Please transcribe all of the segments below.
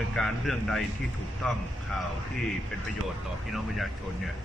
นินการเรื่องใดที่ถูกต้องข่าวที่เป็นประโยชน์ต่อพี่น้องประชาชนเนี่ย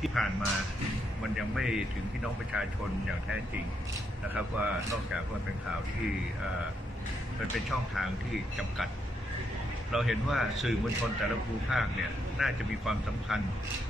ที่ผ่านมามันยังไม่ถึงพี่น้องประชาชนอย่างแท้จริงนะครับ ว่านอกจากว่าเป็นข่าวที่เอ่อมันเป็นช่องทางที่จำกัด เราเห็นว่าสื่อมวลชนแต่ละภูมิภาคเนี่ยน่าจะมีความสำคัญ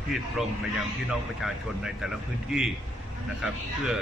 ที่ตรงไปยังพี่น้องประชาชนในแต่ละพื้นที่นะครับ เพื่อ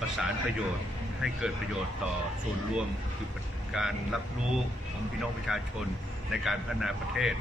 ประสานประโยชน์ให้เกิดประโยชน์ต่อส่วนรวมคือ การรับรู้ของพี่น้องประชาชนในการพัฒนาประเทศ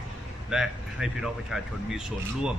และให้พี่น้องประชาชนมีส่วนร่วม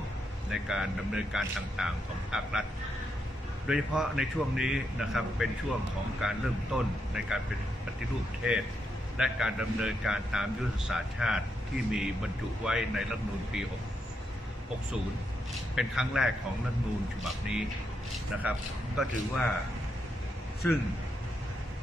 ในการดำเนินการต่างๆ ของภาครัฐ โดยเฉพาะในช่วงนี้นะครับเป็นช่วงของการเริ่มต้นในการเป็นปฏิรูปประเทศ และการดำเนินการตามยุทธศาสตร์ชาติที่มีบรรจุไว้ในรัฐมนูญปี6 60 เป็นครั้งแรกของรัฐมนูญฉบับนี้นะครับ ก็ถือว่าซึ่ง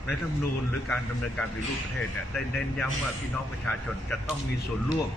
ในรัฐธรรมนูญหรือการดำเนินการปฏิรูปประเทศเนี่ยได้เน้นย้ำว่าพี่น้องประชาชนจะต้องมีส่วนร่วม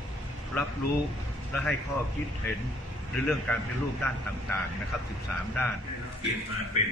รับรู้และให้ข้อคิดเห็นในเรื่องการปฏิรูปด้านต่างๆ นะครับ 13 ด้านเกียรติมาเป็น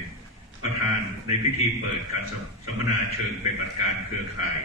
ประธานในพิธีเปิดการสัมมนาเชิงปฏิบัติการเครือข่าย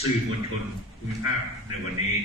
สื่อมวลชนภูมิภาคในวันนี้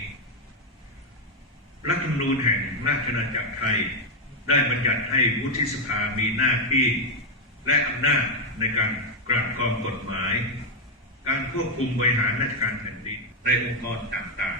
รัฐธรรมนูญแห่งราชอาณาจักรไทย ได้บัญญัติให้วุฒิสภามีหน้าที่ และอำนาจในการกลั่นกรองกฎหมายการ ควบคุมบริหารราชการแผ่นดินในองค์กรต่าง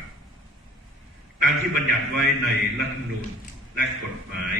ๆ ตามที่บัญญัติไว้ในรัฐธรรมนูญและกฎหมาย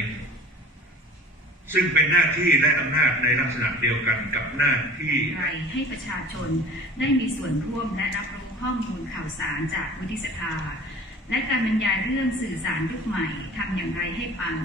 ซึ่งเป็นหน้าที่และอำนาจในลักษณะเดียวกันกับหน้าที่ไรให้ประชาชนได้มีส่วนร่วมและรับรู้ข้อมูลข่าวสารจากวุฒิสภา และการบรรยายเรื่องสื่อสารยุคใหม่ทำอย่างไรให้ปัง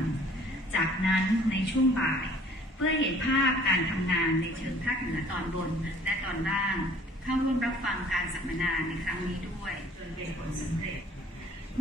จากนั้นในช่วงบ่าย เพื่อเห็นภาพการทำงานในเชิงภาคเหนือตอนบนและตอนล่าง เข้าร่วมรับฟังการสัมมนาในครั้งนี้ด้วยจนเป็นผลสำเร็จ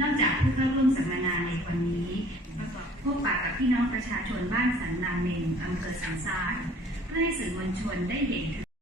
นอกจากผู้เข้าร่วมสัมมนาในวันนี้ประกอบพบปะกับพี่น้องประชาชนบ้านสันนาเมงอำเภอสันทรายเพื่อให้สื่อมวลชนได้เห็นถึง